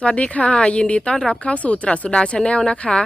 สวัสดีค่ะ ยินดีต้อนรับเข้าสู่ตรัสสุดาชาแนลนะคะ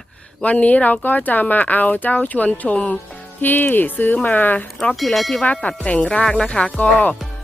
วันนี้เราก็จะมาเอาเจ้าชวนชมที่ซื้อมารอบที่แล้วที่ว่าตัดแต่งรากนะคะ ก็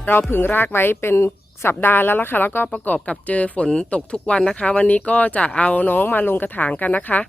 เราผึ่งรากไว้เป็นสัปดาห์แล้วล่ะค่ะแล้วก็ประกอบกับเจอฝนตกทุกวันนะคะ วันนี้ก็จะเอาน้องมาลงกระถางกันนะคะ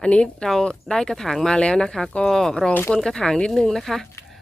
อันนี้เราได้กระถางมาแล้วนะคะ ก็รองก้นกระถางนิดนึงนะคะ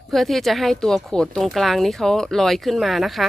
เพื่อที่จะให้ตัวโขดตรงกลางนี้เขาลอยขึ้นมานะคะ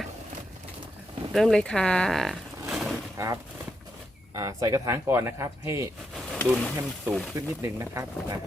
เริ่มเลยค่ะ ครับใส่กระถางก่อนนะครับ ให้ดุลให้มันสูงขึ้นนิดนึงนะครับนะ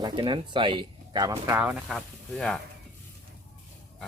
หลังจากนั้นใส่กาบมะพร้าวนะครับ เพื่ออ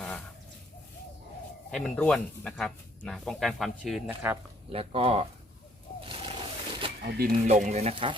ให้มันร่วนนะครับนะป้องกันความชื้นนะครับ แล้วก็เอาดินลงเลยนะครับ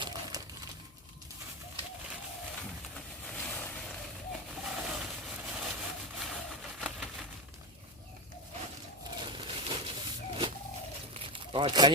ใช้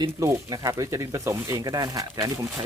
ดินปลูกนะครับ หรือจะดินผสมเองก็ได้นะฮะแต่อันนี้ผมใช้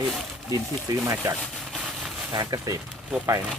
ดินที่ซื้อมาจากร้านเกษตรทั่วไปนะ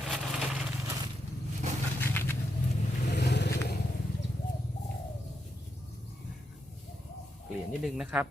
เกลี่ยนิดนึงนะครับ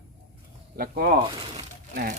แล้วก็นะ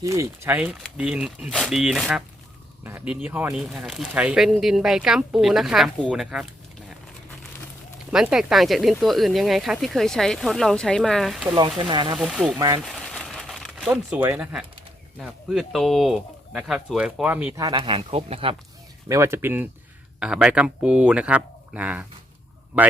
ที่ใช้ดินดีนะครับนะดินยี่ห้อนี้นะครับที่ใช้เป็นดินใบก้ามปูดินะคะกัมปูนะครับนะฮะ มันแตกต่างจากดินตัวอื่นยังไงคะที่เคยใช้ทดลองใช้มา ทดลองใช้มานะครับผมปลูกมาต้นสวยนะฮะนะครับพืชโตนะครับ สวยเพราะว่ามีธาตุอาหารครบนะครับ ไม่ว่าจะเป็นอ่าใบกัมปูนะครับนะใบ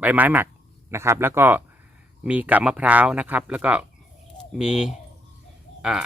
ใบไม้หมักนะครับ แล้วก็มีกับมะพร้าวนะครับ แล้วก็มีอ่า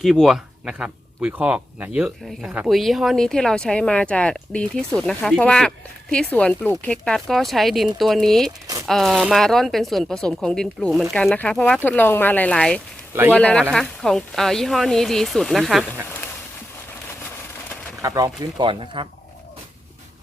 ขี้วัวนะครับ ปุ๋ยคอกนะเยอะใช่นะคค่ะรับ ปุ๋ยยี่ห้อนี้ที่เราใช้มาจะดีที่สุดนะคะ ดีที่สุด เพราะว่าที่สวนปลูกเค้กตัดก็ใช้ดินตัวนี้เอ่อมาร่อนเป็นส่วนผสมของดินปลูกเหมือนกันนะคะ เพราะว่าทดลองมาหลายหลายๆตัวยี่ห้อแล้วนะคะ ของเอ่อยี่ห้อนี้ดีสุดนะคะดีสุดฮนะครับรองพื้นก่อนนะครับ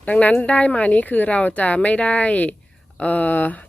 ดังนั้นได้มานี้คือเราจะไม่ได้เอ่อ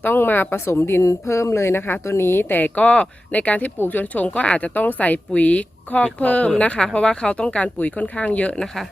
ต้องมาผสมดินเพิ่มเลยนะคะ ตัวนี้แต่ก็ในการที่ปลูกชวนชมก็อาจจะต้องใส่ปุ๋ยคอกเพิ่มนะคะ เพราะว่าเขาต้องการปุ๋ยค่อนข้างเยอะนะคะ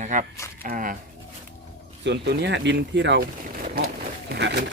นะครับอ่าส่วนตัวเนี้ยดินที่เราเพาะนะฮะเป็น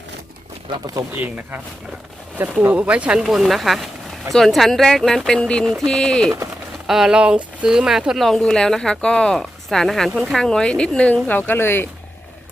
เราผสมเองนะครับนะครับ จะปูไว้ชั้นบนนะคะ ส่วนชั้นแรกนั้นเป็นดินที่เออลองซื้อมาทดลองดูแล้วนะคะ ก็สารอาหารค่อนข้างน้อยนิดนึงเราก็เลย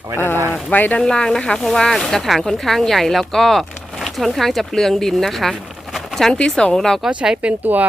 เอาไว้เอ่ด้านล่างอไว้ด้านล่างนะคะ เพราะว่ากระถางค่อนข้างใหญ่แล้วก็ค่อนข้างจะเปลืองดินนะคะ ชั้นที่สองเราก็ใช้เป็นตัว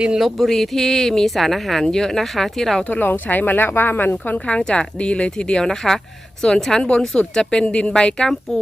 ดินลบบุรีที่มีสารอาหารเยอะนะคะ ที่เราทดลองใช้มาแล้วว่ามันค่อนข้างจะดีเลยทีเดียวนะคะ ส่วนชั้นบนสุดจะเป็นดินใบก้ามปู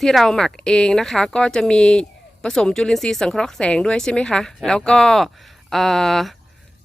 ที่เราหมักเองนะคะ ก็จะมีผสมจุลินทรีย์สังเคราะห์แสงด้วยใช่ไหมคะ แล้วก็เอ่อ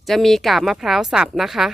จะมีกาบมะพร้าวสับนะคะ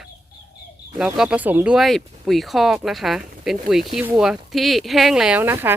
แล้วก็ผสมด้วยปุ๋ยคอกนะคะ เป็นปุ๋ยขี้วัวที่แห้งแล้วนะคะ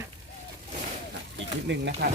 อีกนิดนึงนะครับ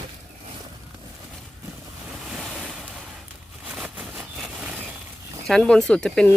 ชั้นบนสุดจะเป็น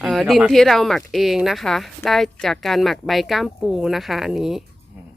เอ่อดินที่เราหมักเองนะคะ ได้จากการหมักใบก้ามปูนะคะอันนี้อืม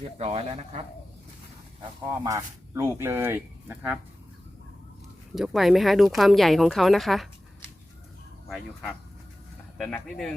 เรียบร้อยแล้วนะครับ แล้วก็มาปลูกเลยนะครับ ยกไหวไหมคะ ดูความใหญ่ของเขานะคะไว้อยู่ครับอะแต่หนักนิดนึง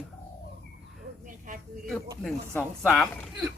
อึ๊บหนึ่งสองสามอึ๊บ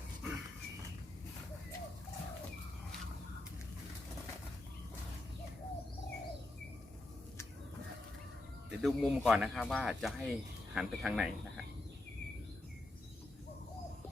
เดี๋ยวดูมุมก่อนนะครับว่าจะให้หันไปทางไหนนะฮะ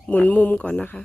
หมุนมุมก่อนนะคะ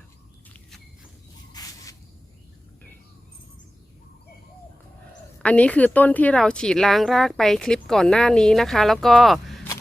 อันนี้คือต้นที่เราฉีดล้างรากไปคลิปก่อนหน้านี้นะคะ แล้วก็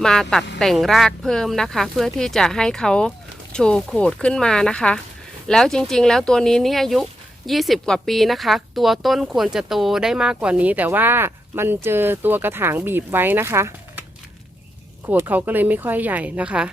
มาตัดแต่งรากเพิ่มนะคะ เพื่อที่จะให้เขาโชว์โขดขึ้นมานะคะ แล้วจริงๆ แล้วตัวนี้นี่อายุ 20 กว่าปีนะคะ ตัวต้นควรจะโตได้มากกว่านี้ แต่ว่ามันเจอตัวกระถางบีบไว้นะคะ โขดเขาก็เลยไม่ค่อยใหญ่นะคะ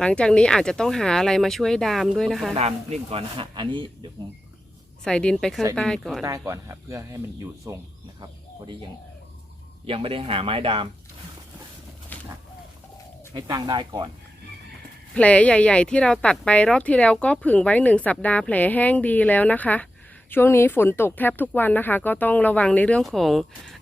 หลังจากนี้อาจจะต้องหาอะไรมาช่วยดามด้วยนะคะ ต้องดามนิ่งก่อนนะฮะ อันนี้เดี๋ยวผมใส่ดินไปข้างใต้ก่อนข้างใต้ก่อนนะครับเพื่อให้มันอยู่ทรงนะครับพอดียังยังไม่ได้หาไม้ดามนะให้ตั้งได้ก่อน แผลใหญ่ ๆ ที่เราตัดไปรอบที่แล้วก็ผึ่งไว้หนึ่งสัปดาห์แผลแห้งดีแล้วนะคะ ช่วงนี้ฝนตกแทบทุกวันนะคะ ก็ต้องระวังในเรื่องของ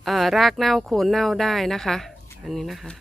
เออรากเน่าโคนเน่าได้นะคะ อันนี้นะคะ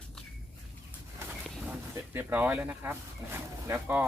เสร็จเรียบร้อยแล้วนะครับนะครับ แล้วก็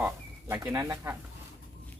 หลังจากนั้นนะครับ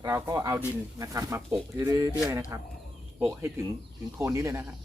เราก็เอาดินนะครับ มาโปะเรื่อยๆนะครับ โปะให้ถึงถึงโคนนี้เลยนะครับ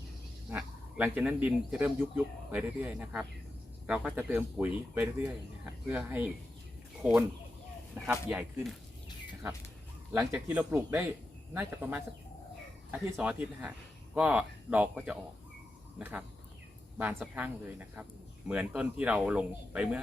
นะหลังจากนั้นดินจะเริ่มยุบยุบไปเรื่อยๆนะครับ เราก็จะเติมปุ๋ยไปเรื่อยๆนะครับ เพื่อให้โคนนะครับใหญ่ขึ้นนะครับ หลังจากที่เราปลูกได้น่าจะประมาณสักอาทิตย์สองอาทิตย์นะฮะก็ดอกก็จะออกนะครับ บานสะพรั่งเลยนะครับ เหมือนต้นที่เราลงไปเมื่อ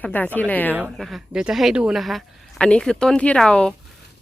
สัปดาห์ที่สัปดาห์ที่แล้วแล้วนะนะคะ เดี๋ยวจะให้ดูนะคะ อันนี้คือต้นที่เรา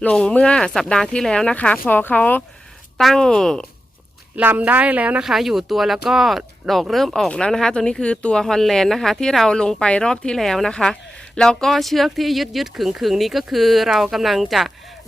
ลงเมื่อสัปดาห์ที่แล้วนะคะ พอเขาตั้งลำได้แล้วนะคะ อยู่ตัวแล้วก็ดอกเริ่มออกแล้วนะคะ ตัวนี้คือตัวฮอลแลนด์นะคะ ที่เราลงไปรอบที่แล้วนะคะ แล้วก็เชือกที่ยึดยึดขึงขึงๆนี้ก็คือเรากำลังจะ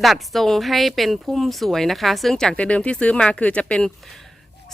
ดัดทรงให้เป็นพุ่มสวยนะคะ ซึ่งจากแต่เดิมที่ซื้อมาคือจะเป็น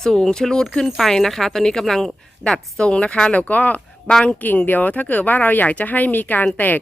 สูงชะลูดขึ้นไปนะคะ ตอนนี้กำลังดัดทรงนะคะ แล้วก็ บางกิ่งเดี๋ยว ถ้าเกิดว่าเราอยากจะให้มีการแตก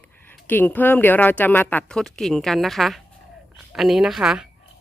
กิ่งเพิ่มเดี๋ยวเราจะมาตัดทดกิ่งกันนะคะ อันนี้นะคะ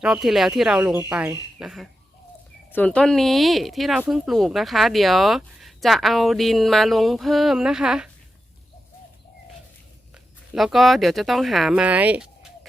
รอบที่แล้วที่เราลงไปนะคะ ส่วนต้นนี้ที่เราเพิ่งปลูกนะคะ เดี๋ยวจะเอาดินมาลงเพิ่มนะคะ แล้วก็เดี๋ยวจะต้องหาไม้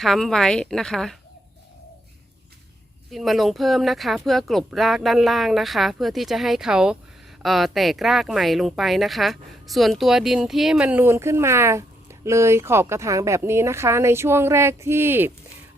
ค้ำไว้นะคะดินมาลงเพิ่มนะคะ เพื่อกลบรากด้านล่างนะคะ เพื่อที่จะให้เขา แตกรากใหม่ลงไปนะคะ ส่วนตัวดินที่มันนูนขึ้นมาเลยขอบกระถางแบบนี้นะคะ ในช่วงแรกที่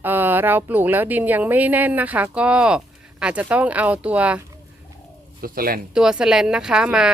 เอ่อเราปลูกแล้วดินยังไม่แน่นนะคะ ก็อาจจะต้องเอาตัวตุสแลนตัวสแลนนะคะมา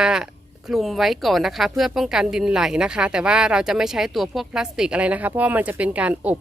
คลุมไว้ก่อนนะคะ เพื่อป้องกันดินไหลนะคะ แต่ว่าเราจะไม่ใช้ตัวพวกพลาสติกอะไรนะคะ เพราะว่ามันจะเป็นการอบ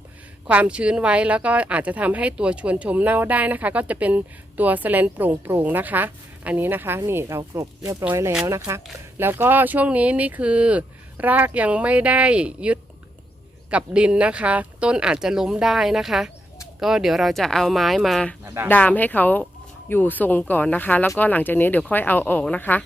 ความชื้นไว้แล้วก็อาจจะทำให้ตัวชวนชมเน่าได้นะคะ ก็จะเป็นตัวสแลนโปร่งๆนะคะ อันนี้นะคะนี่เรากรบเรียบร้อยแล้วนะคะ แล้วก็ช่วงนี้นี่คือ รากยังไม่ได้ยึดกับดินนะคะ ต้นอาจจะล้มได้นะคะ ก็เดี๋ยวเราจะเอาไม้มามาดามดามให้เขาอยู่ทรงก่อนนะคะ แล้วก็หลังจากนี้เดี๋ยวค่อยเอาออกนะคะ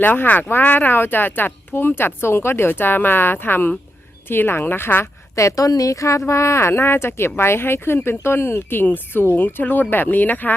แล้วหากว่าเราจะจัดพุ่มจัดทรงก็เดี๋ยวจะมาทำทีหลังนะคะ แต่ต้นนี้คาดว่าน่าจะเก็บไว้ให้ขึ้นเป็นต้นกิ่งสูงชะลูดแบบนี้นะคะ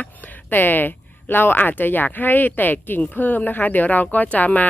แต่เราอาจจะอยากให้แตกกิ่งเพิ่มนะคะ เดี๋ยวเราก็จะมา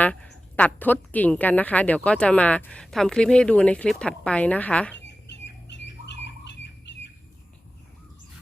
ตัดทดกิ่งกันนะคะ เดี๋ยวก็จะมาทำคลิปให้ดูในคลิปถัดไปนะคะ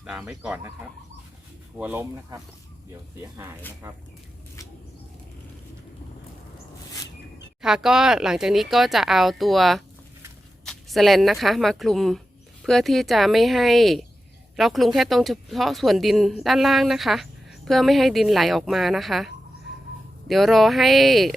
ดามไว้ก่อนนะครับหัวล้มนะครับ เดี๋ยวเสียหายนะครับ ค่ะก็หลังจากนี้ก็จะเอาตัวสแลนนะคะ มาคลุมเพื่อที่จะไม่ให้เราคลุมแค่ตรงเฉพาะส่วนดินด้านล่างนะคะ เพื่อไม่ให้ดินไหลออกมานะคะ เดี๋ยวรอให้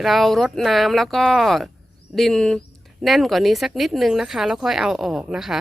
เรารดน้ำแล้วก็ดินแน่นกว่านี้สักนิดนึงนะคะ แล้วค่อยเอาออกนะคะ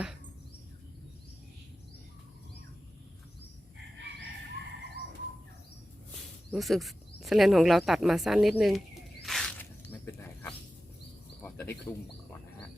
รู้สึกสแลนของเราตัดมาสั้นนิดนึง ไม่เป็นไรครับ พอจะได้คลุมก่อนนะฮะ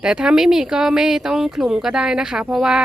แต่ถ้าไม่มีก็ไม่ต้องคลุมก็ได้นะคะ เพราะว่า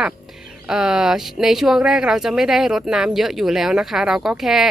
ในช่วงแรกเราจะไม่ได้รดน้ำเยอะอยู่แล้วนะคะ เราก็แค่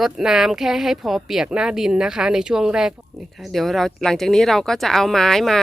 รดน้ำแค่ให้พอเปียกหน้าดินนะคะ ในช่วงแรกนะคะเดี๋ยวเราหลังจากนี้เราก็จะเอาไม้มา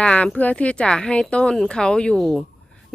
ดามเพื่อที่จะให้ต้นเขาอยู่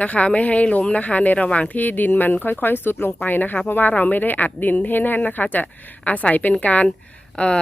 นะคะ ไม่ให้ล้มนะคะ ในระหว่างที่ดินมันค่อยๆซุดลงไปนะคะ เพราะว่าเราไม่ได้อัดดินให้แน่นนะคะ จะอาศัยเป็นการ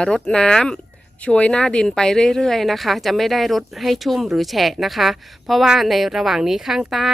รดน้ำโชยหน้าดินไปเรื่อยๆนะคะ จะไม่ได้รดให้ชุ่มหรือแฉะนะคะ เพราะว่าในระหว่างนี้ข้างใต้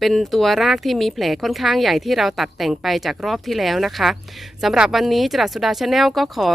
เป็นตัวรากที่มีแผลค่อนข้างใหญ่ที่เราตัดแต่งไปจากรอบที่แล้วนะคะสำหรับวันนี้จรัสสุดาชาแนลก็ขอ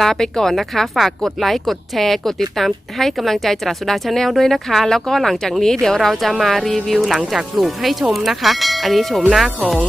ลาไปก่อนนะคะ ฝากกดไลค์กดแชร์ กดติดตามให้กำลังใจจรัสสุดาชาแนลด้วยนะคะ แล้วก็หลังจากนี้เดี๋ยวเราจะมารีวิวหลังจากปลูกให้ชมนะคะ อันนี้ชมหน้าของ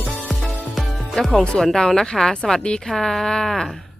เจ้าของสวนเรานะคะ สวัสดีค่ะ